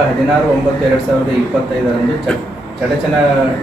ಹದಿನಾರು ಒಂಬತ್ತು ಎರಡು ಸಾವಿರದ ಇಪ್ಪತ್ತೈದರಂದು ಚಡಚನ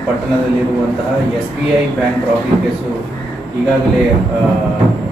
ಪಟ್ಟಣದಲ್ಲಿರುವಂತಹ S B I bank robbery case ಈಗಾಗಲೇ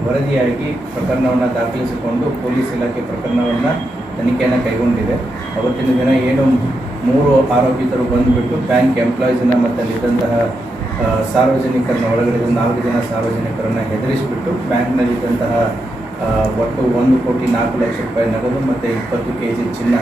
ವರದಿಯಾಗಿ ಪ್ರಕರಣವನ್ನು ದಾಖಲಿಸಿಕೊಂಡು ಪೊಲೀಸ್ ಇಲಾಖೆ ಪ್ರಕರಣವನ್ನು ತನಿಖೆಯನ್ನು ಕೈಗೊಂಡಿದೆ. ಅವತ್ತಿನ ದಿನ ಏನು ಮೂರು ಆರೋಪಿತರು ಬಂದುಬಿಟ್ಟು ಬ್ಯಾಂಕ್ ಎಂಪ್ಲಾಯೀಸನ್ನು ಮತ್ತು ಅಲ್ಲಿದ್ದಂತಹ ಸಾರ್ವಜನಿಕರನ್ನ ಒಳಗಡೆ ನಾಲ್ಕು ಜನ ಸಾರ್ವಜನಿಕರನ್ನು ಹೆದರಿಸಿಬಿಟ್ಟು ಬ್ಯಾಂಕ್ನಲ್ಲಿದ್ದಂತಹ ಒಟ್ಟು ಒಂದು ಕೋಟಿ ನಾಲ್ಕು ಲಕ್ಷ ರೂಪಾಯಿ ನಗದು ಮತ್ತು ಇಪ್ಪತ್ತು ಕೆ ಜಿ ಚಿನ್ನ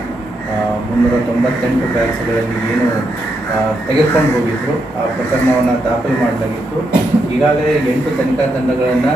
ಮುನ್ನೂರ ತೊಂಬತ್ತೆಂಟು ಬ್ಯಾಗ್ಸ್ಗಳಲ್ಲಿ ಏನು ತೆಗೆದುಕೊಂಡು ಹೋಗಿದ್ರು. ಆ ಪ್ರಕರಣವನ್ನು ದಾಖಲು ಮಾಡಲಾಗಿತ್ತು. ಈಗಾಗಲೇ ಎಂಟು ತನಿಖಾ ತಂಡಗಳನ್ನು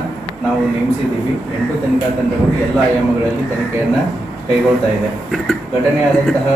ನಾವು ನೇಮಿಸಿದ್ದೀವಿ. ಎಂಟು ತನಿಖಾ ತಂಡಗಳು ಎಲ್ಲ ಆಯಾಮಗಳಲ್ಲಿ ತನಿಖೆಯನ್ನು ಕೈಗೊಳ್ತಾ ಇದೆ. ಘಟನೆ ಆದಂತಹ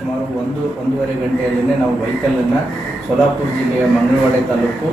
ಸುಮಾರು ಒಂದು, ಒಂದೂವರೆ ಗಂಟೆಯಲ್ಲೇ ನಾವು ವೆಹಿಕಲನ್ನು ಸೋಲಾಪುರ ಜಿಲ್ಲೆಯ ಮಂಗಳವಾಡೆ ತಾಲೂಕು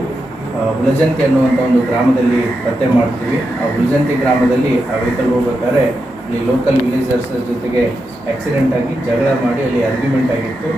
ಹುಲಜಂತಿ ಅನ್ನುವಂಥ ಒಂದು ಗ್ರಾಮದಲ್ಲಿ ಪತ್ತೆ ಮಾಡ್ತೀವಿ. ಆ ಹುಲಜಂತಿ ಗ್ರಾಮದಲ್ಲಿ ಆ ವೆಹಿಕಲ್ ಹೋಗ್ಬೇಕಾದ್ರೆ ಅಲ್ಲಿ ಲೋಕಲ್ ವಿಲೇಜರ್ಸ್ ಜೊತೆಗೆ ಆಕ್ಸಿಡೆಂಟ್ ಆಗಿ ಜಗಳ ಮಾಡಿ ಅಲ್ಲಿ ಅರ್ಗ್ಯುಮೆಂಟ್ ಆಗಿತ್ತು.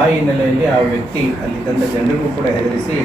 ಆ ಹಿನ್ನೆಲೆಯಲ್ಲಿ ಆ ವ್ಯಕ್ತಿ ಅಲ್ಲಿದ್ದಂಥ ಜನರಿಗೂ ಕೂಡ ಹೆದರಿಸಿ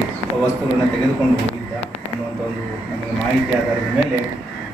ವಸ್ತುಗಳನ್ನ ತೆಗೆದುಕೊಂಡು ಹೋಗಿದ್ದ ಅನ್ನುವಂಥ ಒಂದು ನಮಗೆ ಮಾಹಿತಿ ಆಧಾರದ ಮೇಲೆ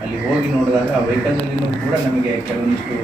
ಅಲ್ಲಿ ಹೋಗಿ ನೋಡಿದಾಗ ಆ ವೆಹಿಕಲ್ನಲ್ಲಿನೂ ಕೂಡ ನಮಗೆ ಕೆಲವೊಂದಿಷ್ಟು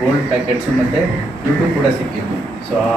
ಗೋಲ್ಡ್ ಪ್ಯಾಕೆಟ್ಸು ಮತ್ತು ದುಡ್ಡು ಕೂಡ ಸಿಕ್ಕಿತ್ತು. ಸೊ ಆ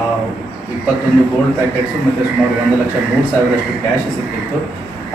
ಇಪ್ಪತ್ತೊಂದು ಗೋಲ್ಡ್ ಪ್ಯಾಕೆಟ್ಸು ಮತ್ತು ಸುಮಾರು ಒಂದು ಲಕ್ಷ ಮೂರು ಸಾವಿರಷ್ಟು ಕ್ಯಾಶ್ ಸಿಕ್ಕಿತ್ತು.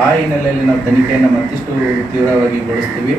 ಆ ಹಿನ್ನೆಲೆಯಲ್ಲಿ ನಾವು ತನಿಖೆಯನ್ನು ಮತ್ತಿಷ್ಟು ತೀವ್ರವಾಗಿ ಗೊಳಿಸ್ತೀವಿ.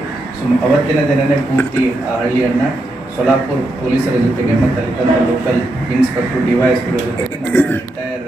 ಅವತ್ತಿನ ದಿನವೇ ಪೂರ್ತಿ ಆ ಹಳ್ಳಿಯನ್ನು ಸೊಲಾಪುರ್ ಪೊಲೀಸರ ಜೊತೆಗೆ ಮತ್ತು ಅಲ್ಲಿ ತನ್ನ local inspector D Y S ಜೊತೆಗೆ ನಮ್ಮ ಎಂಟೈರ್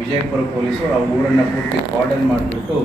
ವಿಜಯಪುರ ಪೊಲೀಸರು ಆ ಊರನ್ನು ಪೂರ್ತಿ ಕಾರ್ಡನ್ ಮಾಡಿಬಿಟ್ಟು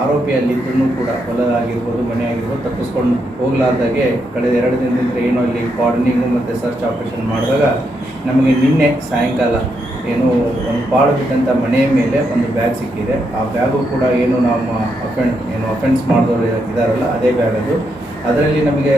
ಆರೋಪಿ ಅಲ್ಲಿದ್ದೂ ಕೂಡ ಹೊಲದಾಗಿರ್ಬೋದು ಮನೆ ಆಗಿರ್ಬೋದು ತಪ್ಪಿಸ್ಕೊಂಡು ಹೋಗ್ಲಾರ್ದಾಗೆ ಕಳೆದ ಎರಡು ದಿನದಿಂದ ಏನು ಅಲ್ಲಿ ಕಾರ್ಡನಿಂಗು ಮತ್ತು ಸರ್ಚ್ ಆಪರೇಷನ್ ಮಾಡಿದಾಗ ನಮಗೆ ನಿನ್ನೆ ಸಾಯಂಕಾಲ ಏನು ಒಂದು ಪಾಳು ಬಿದ್ದಂಥ ಮನೆಯ ಮೇಲೆ ಒಂದು ಬ್ಯಾಗ್ ಸಿಕ್ಕಿದೆ. ಆ ಬ್ಯಾಗು ಕೂಡ ಏನು ನಮ್ಮ ಅಫೆಂಡ್ ಏನು ಅಫೆನ್ಸ್ ಮಾಡಿದವರು ಇದ್ದಾರಲ್ಲ ಅದೇ ಬ್ಯಾಗ್ ಅದು. ಅದರಲ್ಲಿ ನಮಗೆ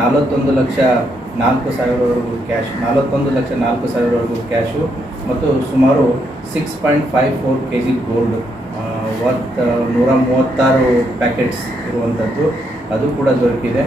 ನಲವತ್ತೊಂದು ಲಕ್ಷ ನಾಲ್ಕು ಸಾವಿರವರೆಗೂ ಕ್ಯಾಶ್ ನಲವತ್ತೊಂದು ಲಕ್ಷ ನಾಲ್ಕು ಸಾವಿರವರೆಗೂ ಕ್ಯಾಶು ಮತ್ತು ಸುಮಾರು six point five four K G gold worth ನೂರ ಮೂವತ್ತಾರು ಪ್ಯಾಕೆಟ್ಸ್ ಇರುವಂಥದ್ದು ಅದು ಕೂಡ ದೊರಕಿದೆ.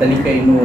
ತನಿಖೆ ಇನ್ನೂ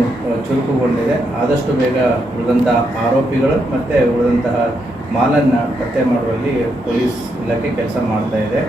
ಚುರುಕುಗೊಂಡಿದೆ. ಆದಷ್ಟು ಬೇಗ ಉಳಿದಂತಹ ಆರೋಪಿಗಳು ಮತ್ತು ಉಳಿದಂತಹ ಮಾಲನ್ನು ಪತ್ತೆ ಮಾಡುವಲ್ಲಿ ಪೊಲೀಸ್ ಇಲಾಖೆ ಕೆಲಸ ಮಾಡ್ತಾ ಇದೆ.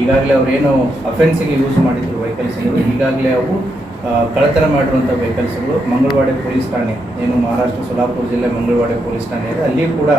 ಈಗಾಗಲೇ ಅವರೇನು ಅಫೆನ್ಸಿಗೆ ಯೂಸ್ ಮಾಡಿದ್ರು ವೆಹಿಕಲ್ಸ್ಗಳು ಈಗಾಗಲೇ ಅವು ಕಳತನ ಮಾಡಿರುವಂಥ ವೆಹಿಕಲ್ಸ್ಗಳು ಮಂಗಳವಾಡೆ ಪೊಲೀಸ್ ಠಾಣೆ, ಏನು ಮಹಾರಾಷ್ಟ್ರ ಸೊಲಾಪುರ ಜಿಲ್ಲೆ ಮಂಗಳವಾಡೆ ಪೊಲೀಸ್ ಠಾಣೆ ಇದೆ. ಅಲ್ಲಿ ಕೂಡ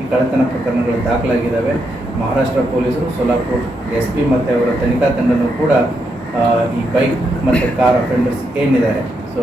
ಈ ಕಳ್ಳತನ ಪ್ರಕರಣಗಳು ದಾಖಲಾಗಿದ್ದಾವೆ ಮಹಾರಾಷ್ಟ್ರ ಪೊಲೀಸರು, ಸೋಲಾಪುರ್ ಎಸ್ ಪಿ ಮತ್ತು ಅವರ ತನಿಖಾ ತಂಡನೂ ಕೂಡ ಈ ಬೈಕ್ ಮತ್ತು ಕಾರ್ ಅಫೆಂಡರ್ಸ್ ಏನಿದ್ದಾರೆ. So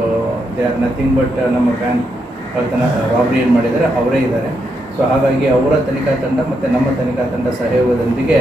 they are nothing but ನಮ್ಮ ಬ್ಯಾಂಕ್ ಕಳ್ಳತನ ರಾಬ್ರಿ ಏನು ಮಾಡಿದ್ದಾರೆ, ಅವರೇ ಇದ್ದಾರೆ. ಸೊ ಹಾಗಾಗಿ ಅವರ ತನಿಖಾ ತಂಡ ಮತ್ತು ನಮ್ಮ ತನಿಖಾ ತಂಡ ಸಹಯೋಗದೊಂದಿಗೆ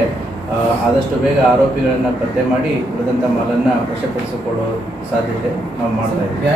ಆದಷ್ಟು ಬೇಗ ಆರೋಪಿಗಳನ್ನು ಪತ್ತೆ ಮಾಡಿ ಉಳಿದಂಥ ಮಾಲನ್ನು ವಶಪಡಿಸಿಕೊಳ್ಳೋ ಸಾಧ್ಯತೆ ನಾವು ಮಾಡ್ತಾ ಇದ್ದೀವಿ.